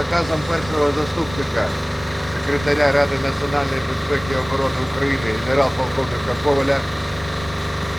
Наказом першого заступника секретаря Ради національної безпеки і оборони України генерал-полковника Коваля,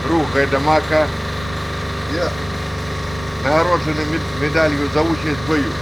друг Гайдамака, я нагороджений медаллю за участь в бою.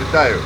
Вітаю.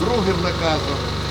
Другим наказом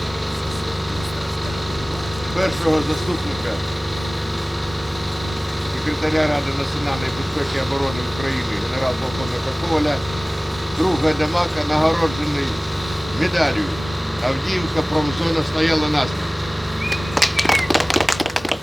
першого заступника секретаря Ради національної безпеки і оборони України генерал-полковника Коваля, друг Гайдамака нагороджений медаллю Авдіївка промзона стояла насмерть.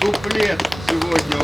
Дуплет сьогодні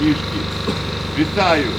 Мишки. Витаю.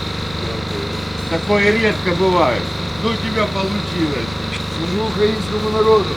Такое редко бывает. Ну, у тебя получилось. Служу українському народу.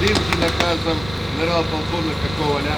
Тим же наказом генерал-полковника Коваля,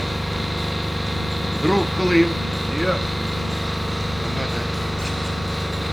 друг Клим, я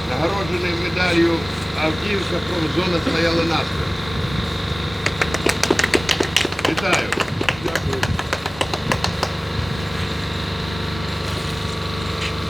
нагороджений медаллю Авдіївка промзона стояла насмерть. Вітаю.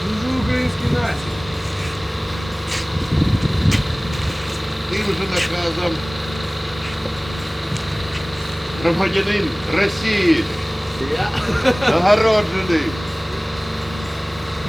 Служу українській нації. Тим же наказом громадянин Росії нагороджений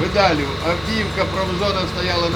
медаллю Авдіївка промзона стояла.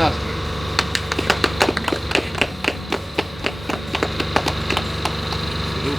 Служу.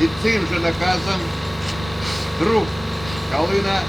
І цим же наказом друг Калина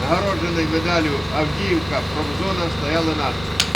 нагороджений медаллю Авдіївка промзона стояла насмерть.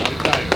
Вітаю.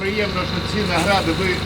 Приємно, що ці награди ви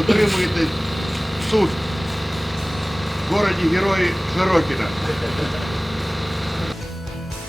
отримуєте тут, в городі Герої Широкіна.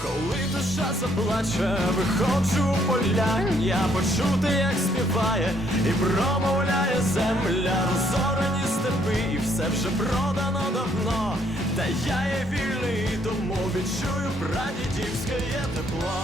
Коли душа заплаче, виходжу у поля, я почути, як співає, і промовляє земля, розорені степи, і все вже продано давно. Та я є вільний, тому відчую прадідівське тепло.